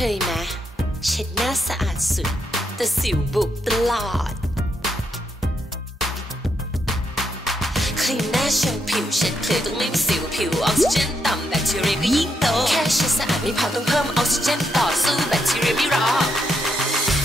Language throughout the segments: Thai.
เคยไหมเช็ดหน้าสะอาดสุด แต่สิวบุกตลอด ครีมหน้าชมผิวเช็ดเคลียร์ต้องไม่มีสิวผิว ออกซิเจนต่ำแบคทีเรียก็ยิ่งโต แค่เช็ดสะอาดไม่พอต้องเพิ่มออกซิเจนต่อสู้แบคทีเรียไม่รอ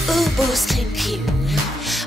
อู้บูสต์คลีนผิว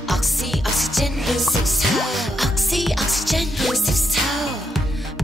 ออกซิออกซิเจนบูสต์สิบเท่าออกซิออกซิเจนบูสต์สิบเท่า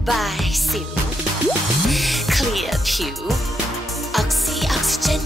บายสิวclear ผิว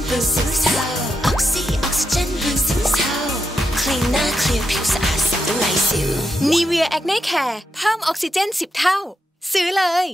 oxygen boost สิบเท่า oxy oxygen boost สิบเท่า clean หน้า clear ผิวสะอาดสิวไร้สิว Nivea Acne Care เพิ่มออกซิเจน 10 เท่า ซื้อเลย